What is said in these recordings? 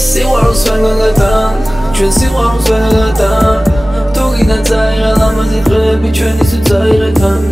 სიყვარულს ვერ გაგატან ჩვენ სიყვარულს ვერ გაგატან თუ გინდა წაიღე ლამაზი დღეები ჩვენი სულ წაიღე თან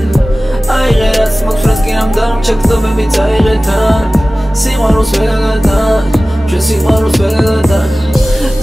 აიღე რაც მაქვს რაც კი ამ დამჭა გზობები წაიღე თან სიყვარულს ვერ გაგატან ჩვენ სიყვარულს ვერ გაგატან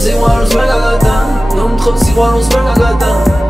სიყვარულს ვერ გაგატან ნუ მთხოვ სიყვარულს ვერ გაგატან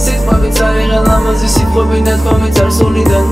სიტყვები წაიღე ლამაზი სიტყვები ნათქვამი წარსულიდან.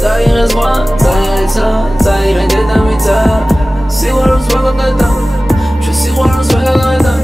წაიღე ზღვა წაიღე ცა წაიღე დედამიწა. სიყვარულს ვერ გაგატან სიყვარულს ვერ გაგატან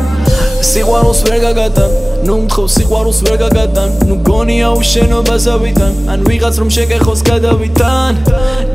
სიყვარულს ვერ გაგატან ნუ მთხოვ სიყვარულს ვერ გაგატან ნუ გონია უშენობას ავიდან. ან ვიღაც რომ შეკეხოს გადავიდან.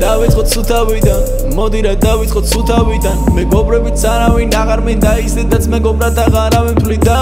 დავიწყოთ სუთავიდან მოდი რა დავიწყოთ სუთავიდან მეგობრებიც არავინ აღარ მინდა ისედაც მეგობრად აღარავინ თვლიდა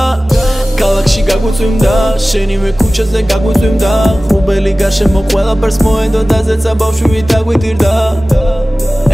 ქალაქში გაგვიწვიმდა შენივე ქუჩაზე გაგვიწვიმდა ხუბელი გარშემო ყველაფერს მოედო და ზეცა ბავშვი თაგვიტირდა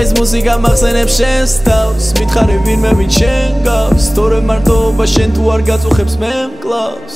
ეს მუსიკა მახსენებს შენს თავს მითხარი ვინმე ვინ შენ გავს. თორე მარტოობა შენ თუ არ გაწუხებს მე მკლავს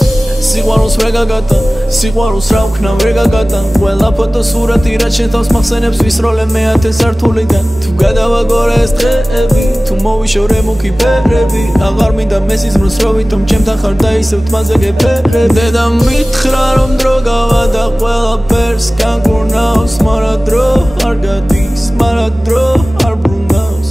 სიყვარულს ვერ გაგატან სიყვარულს რა ვქნა ვერ გაგატან. ყველა ფოტო სურათი რაც შენ თავს მახსენებს ვისროლე მეათე სართულიდან. თუ გადავაგორე ეს დღეები თუ მოვიშორე მუქი ფერები აღარ მინდა მესიზმროს რო ვითომ ჩემთან ხარ და ისევ თმაზე გეფერებ დედა მითხრა რომ დრო გავადა ყველა ფერს განგურნავს მარა დრო არ გადის მარა დრო არ ბრუნავს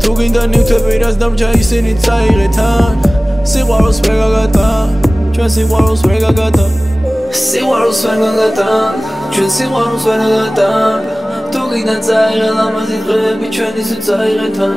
თუ გინდა ნივთები რაც დამჭა ისინი წაიღე თან სიყვარულს ვერ გაგატან ჩვენ სიყვარულს ვერ გაგატან სიყვარულს ვერ გაგატან ჩვენ სიყვარულს ვერ გაგატან თუ გინდა წაიღე ლამაზი დღეები ჩვენი სულ წაიღე თან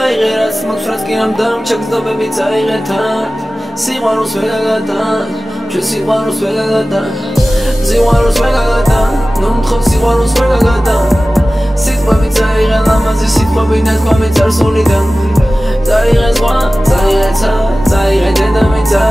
აიღე რაც მაქვს რაც კი ამ დამჭა გზობები წაიღე თან სიყვარულს ვერ გაგატან ჩვენ სიყვარულს ვერ გაგატან სიყვარულს ვერ გაგატან ნუ მთხოვ სიყვარულს ვერ გაგატან სიტყვები წაიღე ლამაზი სიტყვები ნათქვამი წარსულიდან. წაიღე ზღვა წაიღე ცა წაიღე დედამიწა.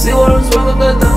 სიყვარულს ვაგაგატა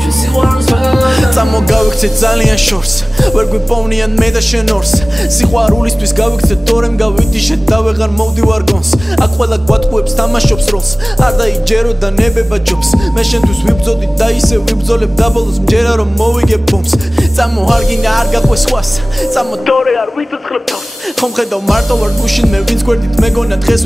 ჩვენ სიყვარულს ვაგაგატა წამოგავიქცე ძალიან შორს. ვერ გვიპოვნიან მე და შენ ორს სიყვარულისთვის გავიქცე თორემ გავიდი შენ და ვეღარ მოვდივარ გონს. აქ ყველა გვატყუებს თამაშობს როლს. არ დაიჯერო და ნებება ჯობს. მე შენთვის ვიბძოდი და ისე ვიბძოლებ დაბოლოს მჯერა რომ მოვიგე ბომს. წამო არ გინდა არ გაყვე სხვას. წამო თორე არ ვიცოცხლებ თავს. ხომ ხედავ მარტო ვარ გუშინ მე ვინც გვერდით მეგონა დღეს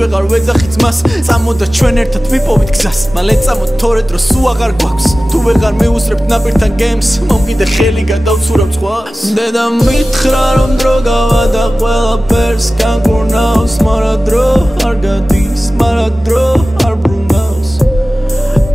ვეღარ ვეძახი ძმას წამო და ჩვენ ერთად ვიპოვით გზას. მალე წამო თორე დრო სულ აღარ გვაქვს. თუ ვეღარ მიუსრებთ ნაპირთან გემს მომკიდე ხელი გადავცურავ სხვას დედა მითხრა რომ დრო გავადა ყველაფერს. განგურნავს მარა დრო არ გადის მარა დრო არ ბრუნავს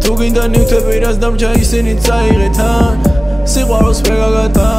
თუ გინდა ნივთები რაც დამჭა ისინი წაიღე თან სიყვარულს ვერ გაგატა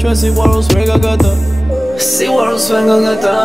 ჩვენ სიყვარულს ვერ გაგატა. სიყვარულს ვერ გაგატა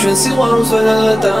ჩვენ სიყვარულს ვერ გაგატა.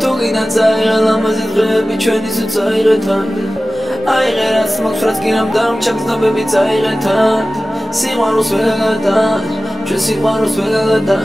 თუ გინდა წაიღე ლამაზი დღეები ჩვენი სულ წაიღე თან აიღე რაც მაქვს რაც კი რამ დამჭა გზნობები წაიღე თან სიყვარულს ვეგადა ჩვენ სიყვარულს ვეგადა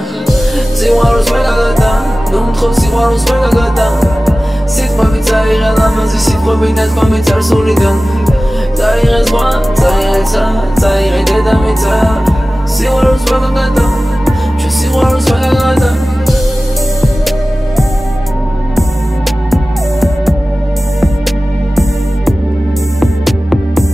სიყვარულს ვეგადა ნუ მთხოვ სიყვარულს ვეგადა სიტყვები წაიღე ლამაზი სიტყვები ნათქვამი წარსულიდან. წაიღე ზღვა წაიღე ცა წაიღე დედამიწა